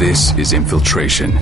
This is infiltration.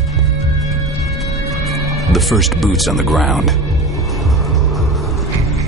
The first boots on the ground.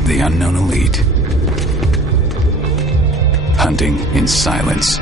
The unknown elite. Hunting in silence.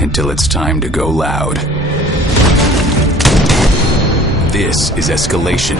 Until it's time to go loud. This is escalation.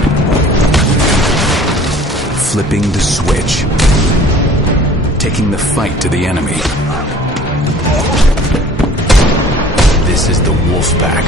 Flipping the switch. Taking the fight to the enemy. Wolf Pack.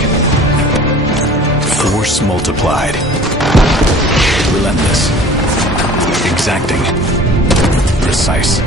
Force multiplied. Relentless. Exacting. Precise.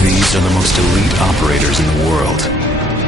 These are the most elite operators in the world.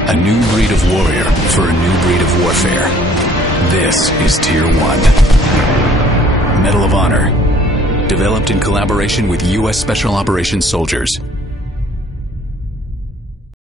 A new breed of warrior for a new breed of warfare. This is Tier 1. Medal of Honor. Developed in collaboration with U.S. Special Operations soldiers.